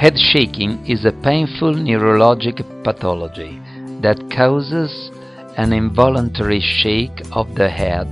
Head shaking is a painful neurologic pathology that causes an involuntary shake of the head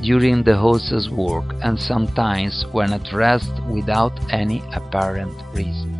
during the horse's work and sometimes when at rest without any apparent reason.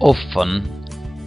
Often,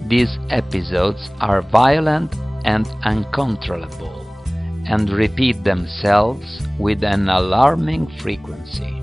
these episodes are violent and uncontrollable and repeat themselves with an alarming frequency.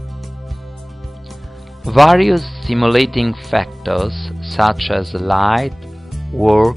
Various stimulating factors such as light, work,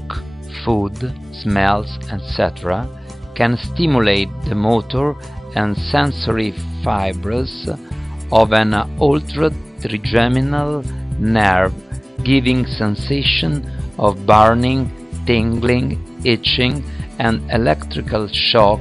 food, smells, etc. can stimulate the motor and sensory fibers of an altered trigeminal nerve giving sensation of burning, tingling, itching and electrical shock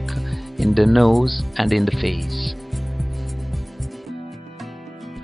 in the nose and in the face.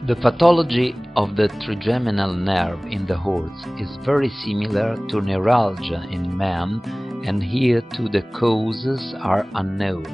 The pathology of the trigeminal nerve in the horse is very similar to neuralgia in man and here too the causes are unknown.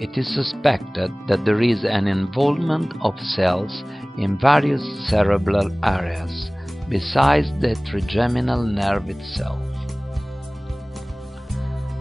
It is suspected that there is an involvement of cells in various cerebral areas besides the trigeminal nerve itself.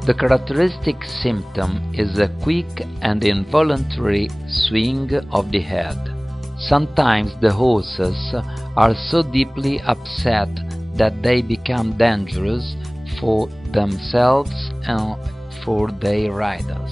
The characteristic symptom is a quick and involuntary swing of the head. Sometimes the horses are so deeply upset that they become dangerous for themselves and for their riders.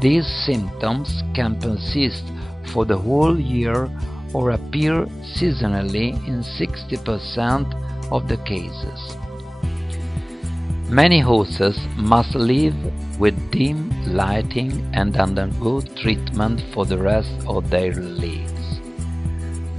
These symptoms can persist for the whole year or appear seasonally in 60% of the cases. Many horses must live with dim lighting and undergo treatment for the rest of their lives.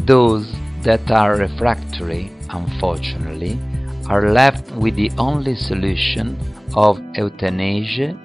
Those that are refractory, unfortunately, are left with the only solution of euthanasia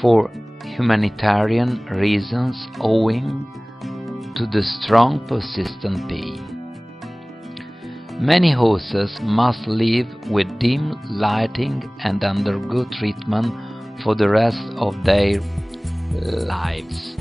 for humanitarian reasons owing to the strong persistent pain. Many horses must live with dim lighting and undergo treatment for the rest of their lives.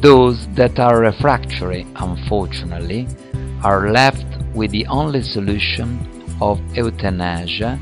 Those that are refractory, unfortunately, are left with the only solution of euthanasia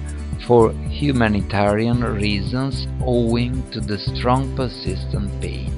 for humanitarian reasons owing to the strong persistent pain.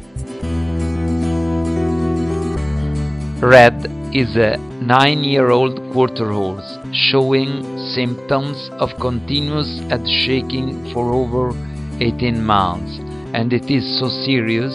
Red is a nine-year-old quarter horse showing symptoms of continuous head shaking for over 18 months and it is so serious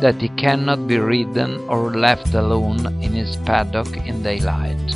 that he cannot be ridden or left alone in his paddock in daylight.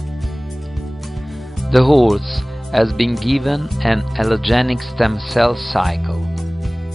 The horse has been given an allogenic stem cell cycle,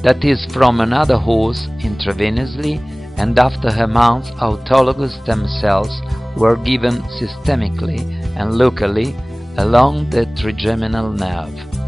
that is from another horse intravenously and after a month autologous stem cells were given systemically and locally along the trigeminal nerve.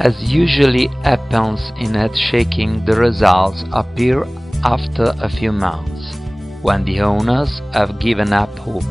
As usually happens in head shaking, the results appear after a few months, when the owners have given up hope.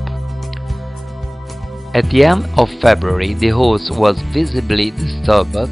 At the end of February, the horse was visibly disturbed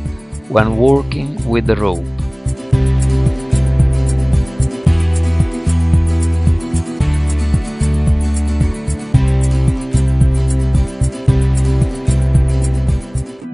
when working with the rope.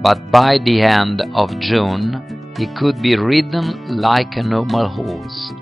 But by the end of June he could be ridden like a normal horse.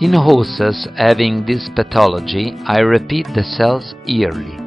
In horses having this pathology, I repeat the cells yearly.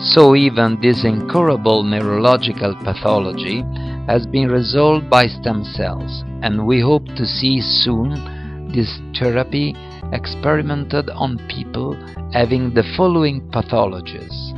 So even this incurable neurological pathology has been resolved by stem cells, and we hope to see soon this therapy experimented on people having the following pathologies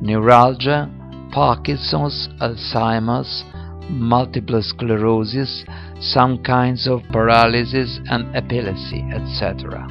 neuralgia, Parkinson's, Alzheimer's, multiple sclerosis, some kinds of paralysis and epilepsy, etc.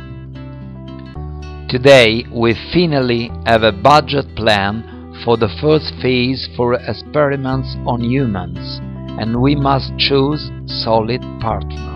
Today we finally have a budget plan for the first phase for experiments on humans and we must choose solid partners.